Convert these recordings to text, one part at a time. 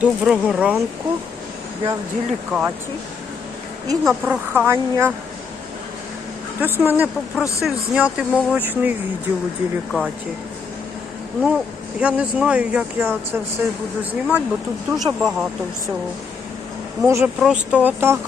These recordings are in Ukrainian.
Доброго ранку. Я в делікаті. І на прохання. Хтось мене попросив зняти молочний відділ у делікаті. Ну, я не знаю, як я це все буду знімати, бо тут дуже багато всього. Може просто отак.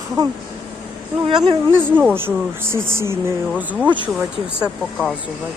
Ну, я не, не зможу всі ціни озвучувати і все показувати.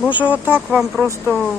Може, отак вам просто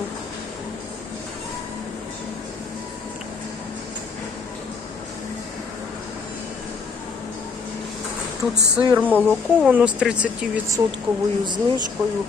Тут сир, молоко, воно з 30% знижкою.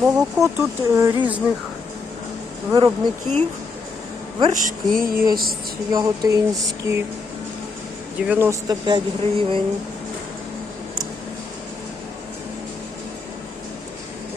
Молоко тут е, різних виробників. Вершки є, яготинські, 95 гривень.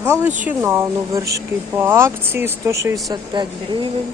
Галичина, воно вершки по акції 165 гривень.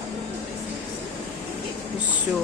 І все.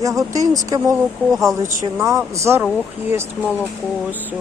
Яготинське молоко, Галичина, Зарог є молоко, ось.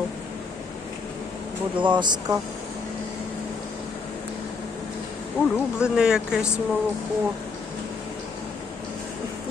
Будь ласка. Улюблене якесь молоко.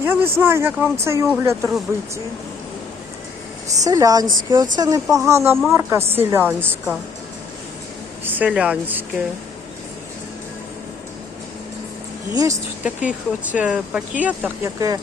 Я не знаю, як вам цей огляд робити. Селянське, оце непогана марка селянська. Селянське. Є в таких оце пакетах, яке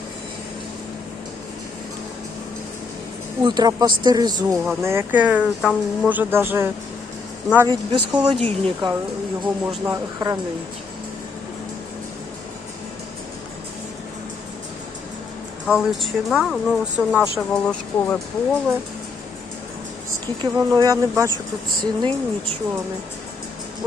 ультрапастеризоване, яке там може даже навіть без холодильника його можна хранити. Галичина, ну ось наше волошкове поле. Скільки воно, я не бачу тут ціни, нічого не.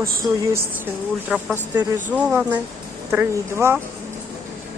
Ось є ультрапастеризоване, 3,2,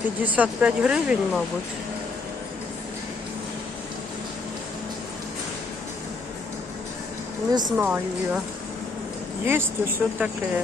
55 гривень, мабуть. Не знаю я. Є усе таке.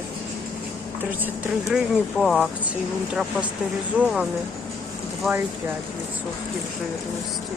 33 гривні по акції. Ультрапастеризоване 2,5% жирності.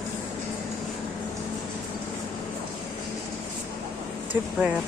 Тепер.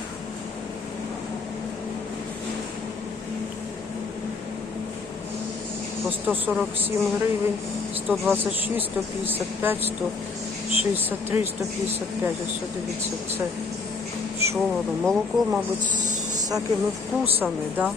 По 147 гривень, 126, 155, 163, 155. Ось дивіться, це що воно? Молоко, мабуть, з всякими вкусами, да?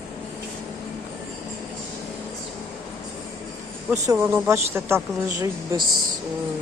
Ось воно, бачите, так лежить без е,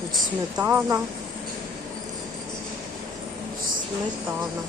тут сметана. Сметана.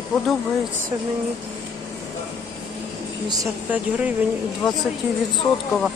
Не подобається мені. 55 гривень 20%.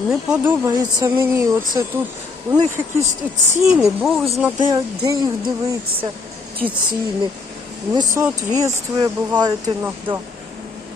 Не подобається мені. Оце тут. У них якісь ціни, Бог знає, де, їх дивитися, ті ціни. Не соответствує бувають іноді.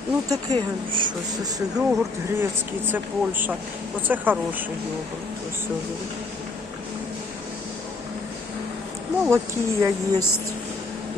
Ну таке щось. Ось йогурт грецький, це Польща. Оце хороший йогурт. Ось він. Молокія є.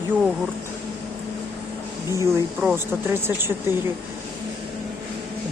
Йогурт білий просто 34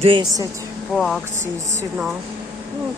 10 по акції ціна. Ну,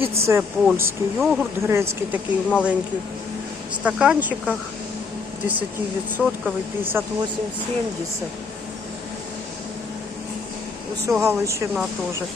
і це польський йогурт грецький, такий в маленьких стаканчиках 10% 58,70. Усього Галичина теж.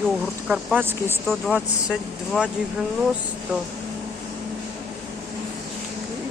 Йогурт карпатський 122,90.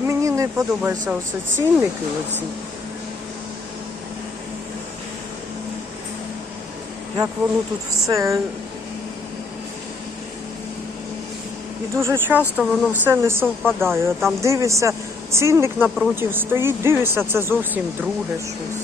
Мені не подобаються оце цінники оці. Як воно тут все. І дуже часто воно все не совпадає. Там дивишся, цінник напротив стоїть, дивишся, це зовсім друге щось.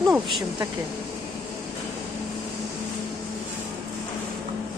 Ну, в общем, таке.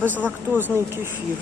Безлактозний кефір.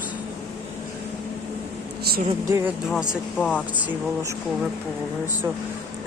49,20 по акції волошкове поле. Все.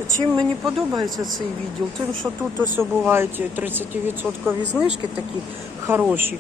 Чим мені подобається цей відділ? Тим, що тут ось бувають 30% знижки такі хороші.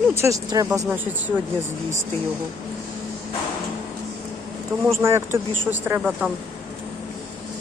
Ну, це ж треба, значить, сьогодні з'їсти його. То можна, як тобі щось треба там,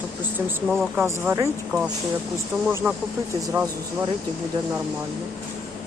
допустим, з молока зварити кашу якусь, то можна купити, зразу зварити буде нормально.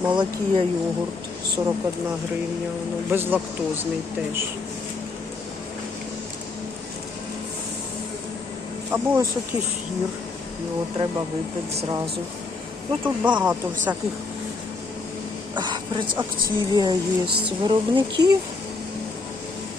Молокія йогурт 41 гривня, воно безлактозний теж. Або ось кефір, його треба випити зразу. Ну тут багато всяких активія є виробників.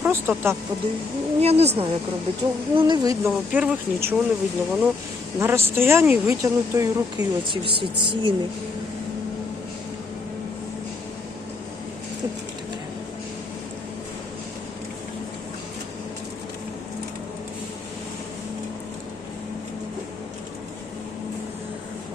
Просто так подив... Я не знаю, як робити. Ну не видно. Во-первых, нічого не видно. Воно на розстоянні витягнутої руки, оці всі ціни.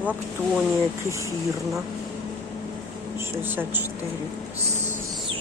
Лактонія кефірна. 64.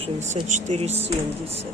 64,70.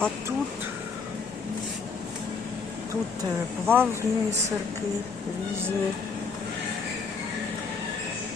А тут, тут е, плавні сирки різні.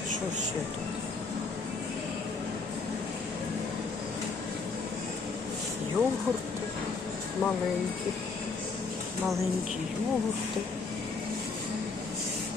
Що ще тут? Йогурти маленькі, маленькі йогурти.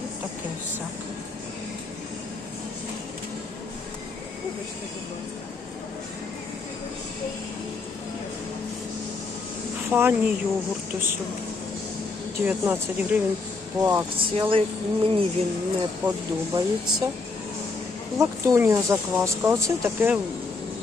І таке всяке. Фані йогурт ось 19 гривень по акції, але мені він не подобається. Лактонія закваска. Оце таке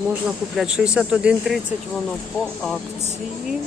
можна купляти. 61,30 воно по акції.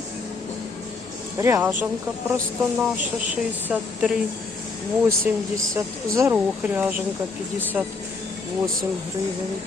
Ряжанка просто наша 63,80. Зарох ряжанка 58 гривень.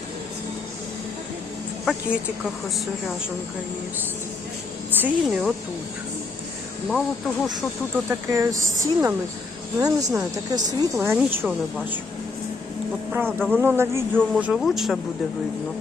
В пакетиках ось ряжанка є. Ціни отут. Мало того, що тут отаке з цінами, ну я не знаю, таке світло, я нічого не бачу. От правда, воно на відео може лучше буде видно.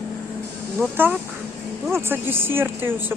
Ну так, ну це десерти, ось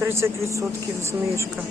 30% знижка.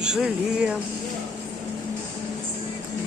Желе,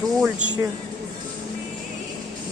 дольче,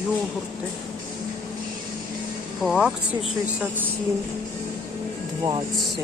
йогурти. По акції 67, 20.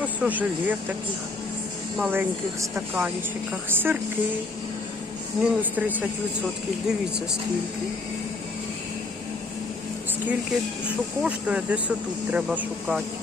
Ось желе таких маленьких стаканчиках, сирки, мінус 30%. Дивіться скільки. Скільки що коштує, десь отут треба шукати.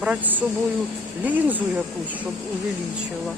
Брати з собою лінзу якусь, щоб увеличила.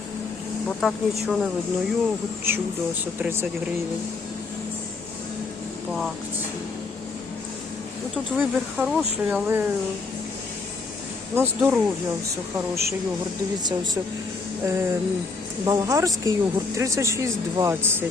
Бо так нічого не видно. Йогурт чудо, ось 30 гривень. По акції. Ну, тут вибір хороший, але на здоров'я все хороший йогурт. Дивіться, ось е, болгарський йогурт 36,20.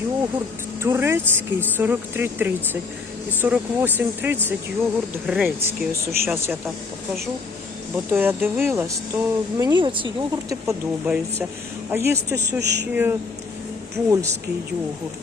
Йогурт турецький 43,30. І 48,30 йогурт грецький. Ось зараз я так покажу. Бо то я дивилась, то мені оці йогурти подобаються. А є ось ще польський йогурт.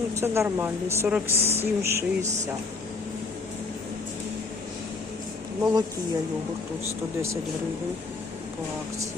Ну, це нормальний, 47,60. Молокія йогурт тут 110 гривень по акції.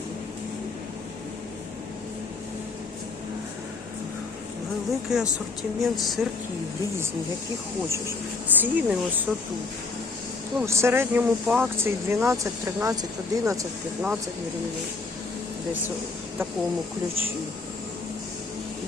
Великий асортимент сирків різні, які хочеш. Ціни ось отут. Ну, в середньому по акції 12, 13, 11, 15 гривень. Десь в такому ключі.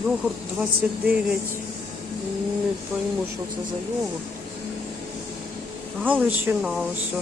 Йогурт 29. Не пойму, що це за йогурт. Галичина ось.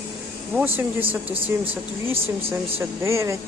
80, 78, 79.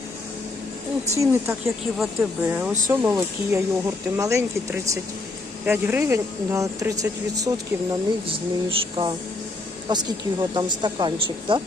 Ну, ціни так, як і в АТБ. Ось молокія, йогурти маленькі, 35 гривень, на 30% на них знижка. А скільки його там стаканчик, так?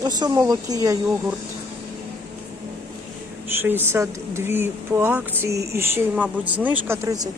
Да? Ось молокія, йогурт. 62 по акції і ще й, мабуть, знижка 30%.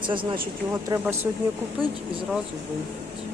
Це значить, його треба сьогодні купити і зразу випити.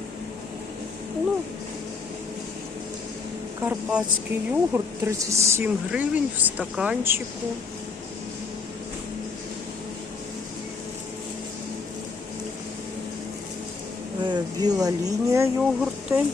Ну, Карпатський йогурт 37 гривень в стаканчику. Е, Біла лінія йогурти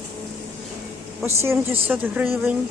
по 70 гривень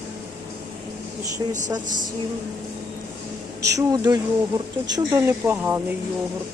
і 67. Чудо йогурт. Чудо непоганий йогурт.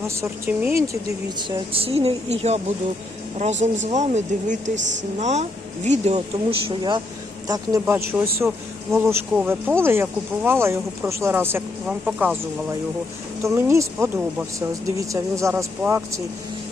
В асортименті дивіться ціни, і я буду разом з вами дивитись на відео, тому що я так не бачу. Ось волошкове поле, я купувала його в прошлий раз, як вам показувала його, то мені сподобався. Ось дивіться, він зараз по акції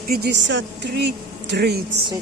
53,30.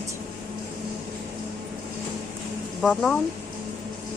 Банан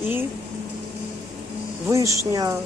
і вишня, е,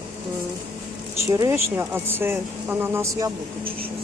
черешня, а це ананас яблуко чи щось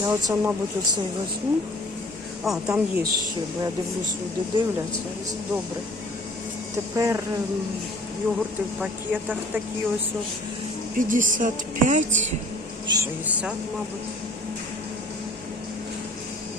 Я оце, мабуть, оцей возьму. А, там є ще, бо я дивлюсь, люди дивляться. Добре. Тепер ем, йогурти в пакетах такі ось о, 55, 60, мабуть.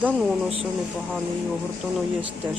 Данон ось непоганий йогурт, воно є теж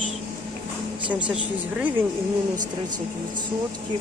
76 гривень і мінус 30%.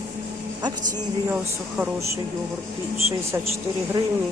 Активія ось хороший йогурт, 64 гривні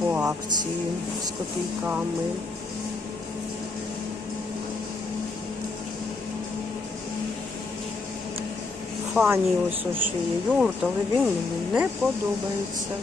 по акції з копійками. Фані ось ось є йогурт, але він мені не подобається.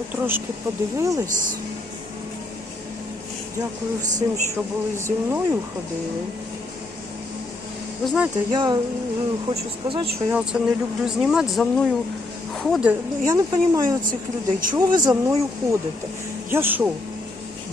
От Трошки подивились. Дякую всім, що були зі мною ходили. Ви знаєте, я хочу сказати, що я це не люблю знімати. За мною ходить. Ну, я не розумію цих людей. Чого ви за мною ходите? Я що?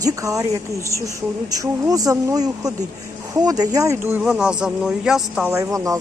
Дікар якийсь чи що? Ну чого за мною ходить? Ходить, я йду, і вона за мною. Я стала, і вона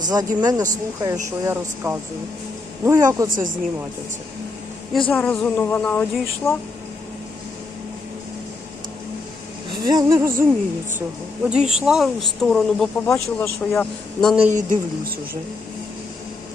ззаді мене слухає, що я розказую. Ну як оце знімати це? І зараз воно вона одійшла. Я не розумію цього. Одійшла в сторону, бо побачила, що я на неї дивлюсь уже.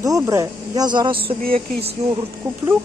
Добре, я зараз собі якийсь йогурт куплю,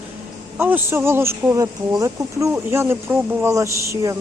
а ось це волошкове поле куплю. Я не пробувала ще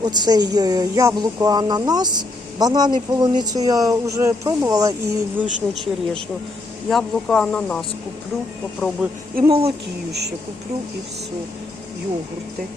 оцей е, яблуко ананас. Банани полуницю я вже пробувала і вишню черешню. Яблуко ананас куплю, попробую. І молокію ще куплю і все. Йогурти.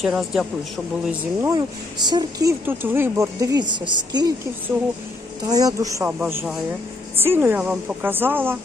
Ще раз дякую, що були зі мною. Сирків тут вибор. Дивіться, скільки всього твоя душа бажає. Ціну я вам показала.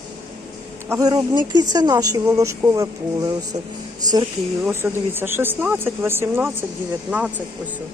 А виробники це наші волошкове поле. Ось сирки. Ось дивіться, 16, 18, 19. Ось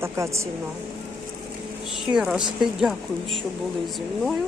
така ціна. Ще раз дякую, що були зі мною.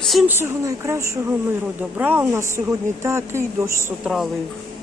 Всім всього найкращого миру, добра. У нас сьогодні такий дощ з утра лив.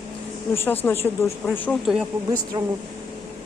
Ну, зараз, наче дощ пройшов, то я по-бистрому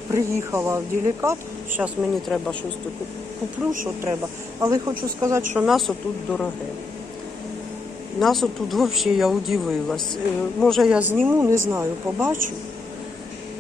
приїхала в Ділікат. Зараз мені треба щось тут куплю, що треба. Але хочу сказати, що м'ясо тут дороге. М'ясо тут взагалі я удивилась. Е, Може я зніму, не знаю, побачу.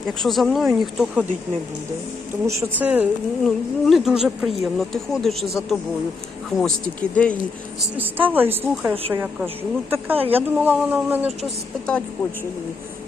Якщо за мною ніхто ходити не буде. Тому що це ну, не дуже приємно. Ти ходиш і за тобою хвостик іде і стала і слухає, що я кажу. Ну така, я думала, вона в мене щось спитати хоче.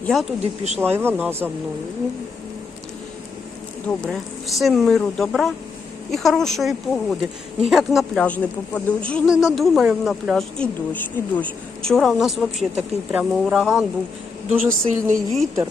Я туди пішла, і вона за мною. Ну, добре, всім миру, добра і хорошої погоди. Ніяк на пляж не попаду. Ж не надумаємо на пляж. І дощ, і дощ. Вчора у нас взагалі такий прямо ураган був, дуже сильний вітер.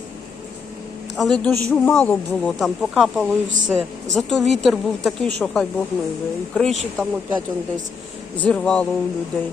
Але дощу мало було, там покапало і все. Зато вітер був такий, що хай Бог милує. І криші там опять он десь зірвало у людей.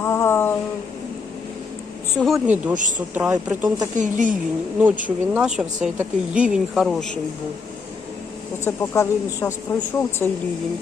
А сьогодні дощ з утра, і притом такий лівень. Ночі він почався і такий лівень хороший був. Оце поки він зараз пройшов, цей лівень,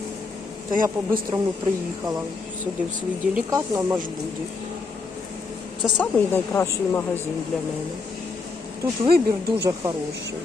то я по-бистрому приїхала сюди, в свій делікат на Машбуді. Це самий найкращий магазин для мене. Тут вибір дуже хороший.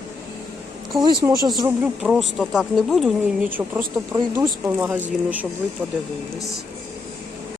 Колись, може, зроблю просто так. Не буду ні, нічого, просто пройдусь по магазину, щоб ви подивились.